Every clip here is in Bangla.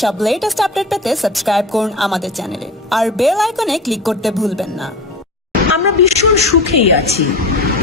সব লেটেস্ট আপডেট পেতে সাবস্ক্রাইব করুন আমাদের চ্যানেলে আর বেল আইকনে ক্লিক করতে ভুলবেন না। আমরা ভীষণ সুখেই আছি,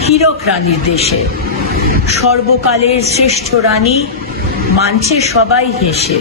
হীরক রানীর দেশে। সর্বকালের শ্রেষ্ঠ রানী মানছে সবাই হেসে।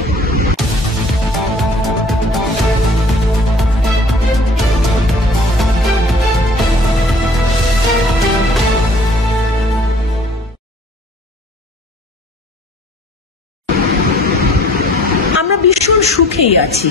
ভীষণ সুখেই আছি,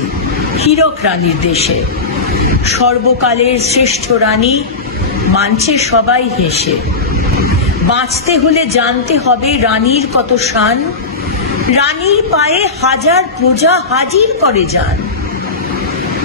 হীরক রানীর দেশে। সর্বকালের শ্রেষ্ঠ রানী মানছে সবাই হেসে। বাঁচতে হলে জানতে হবে রানীর কত শান। রানীর পায়ে হাজার প্রজা হাজির করে যান।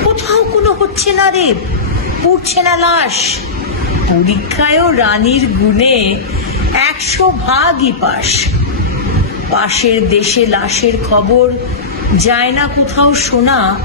কোথাও কোনো হচ্ছে না রে, পুড়ছে না লাশ। পরীক্ষায়ও রানীর গুণে একশো ভাগই পাশ। পাশের দেশে লাশের খবর যায় না কোথাও শোনা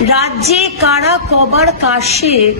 রাজ্যে কারা কবার কাশে,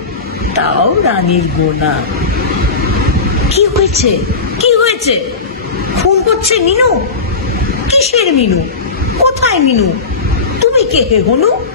তাও রানীর গোনা। কি হয়েছে? কি হয়েছে? খুন করছে মিনু? কিসের মিনু? কোথায় মিনু? তুমি কে হে হনু?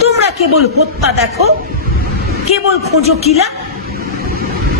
তোমরা কেবল হত্যা দেখো, কেবল খোঁজো কিলা?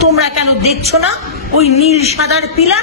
তোমরা কেন দেখছ না ওই নীল সাদার পিলার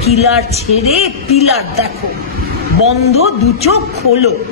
কিলার ছেড়ে পিলার দেখো। বন্ধ, দু চোখ খোলো।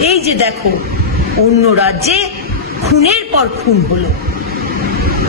এই যে দেখো, অন্য রাজ্যে খুনের পর খুন হলো।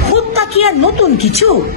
হত্যা কি আর নতুন কিছু?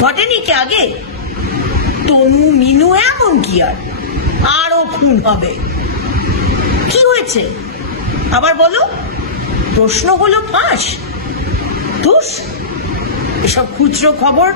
ঘটেনি কি আগে? তনু, মিনু, এমন কি আর? আরও খুন হবে। কি হয়েছে? আবার বলো। প্রশ্ন হলো ফাঁস? দোষ? এসব খুচরো খবর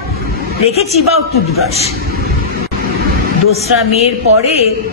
রেখেছি বা তুদবাস দোসরা মেয়ের পরে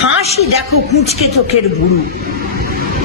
ফাঁসি দেখো কুঁচকে চোখের গুরু।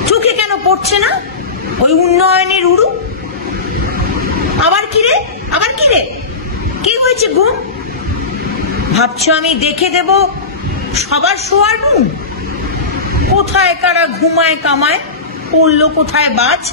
চোখে কেন পড়ছে না? ওই উন্নয়নের উড়ু আবার কি রে? আবার কি রে? কি হয়েছে ঘুম ভাবছ আমি দেখে দেব সবার শোয়ার ঘুম? কোথায় কারা ঘুমায় কামায়? পড়ল কোথায় বাজ?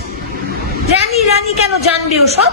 রানী রানী কেন জানবে ও সব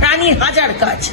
রানীর হাজার কাজ।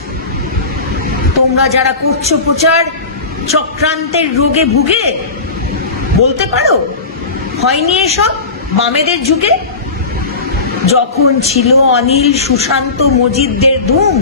তোমরা যারা করছ প্রচার, চক্রান্তের রোগে ভুগে বলতে পারো? হয়নি এসব? বামেদের যুগে? যখন ছিল অনিল, সুশান্ত, মজিদদের ধুম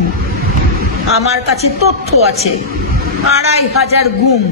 আমার কাছে তথ্য আছে, আড়াই হাজার গুম।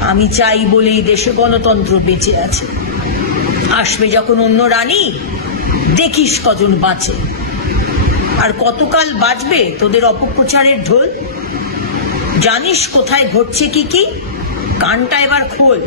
আমি চাই বলেই দেশে গণতন্ত্র বেঁচে আছে। আসবে যখন অন্য রানী, দেখিস কজন বাঁচে। আর কতকাল বাঁচবে তোদের অপপ্রচারের ঢোল? জানিস কোথায় ঘটছে কি কি? কানটা এবার খোল।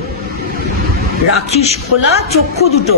রাখিস খোলা, চক্ষু দুটো।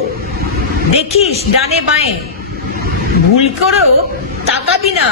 দেখিস ডানে বাঁয়ে। ভুল করেও তাকাবি না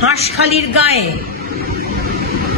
হাঁসখালির গায়ে।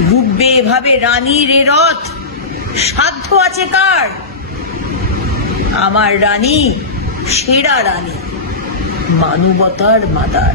ডুববে এভাবে রানীর রে রথ। সাধ্য আছে কার? আমার রানী, সেরা রানী, মানবতার মাদার।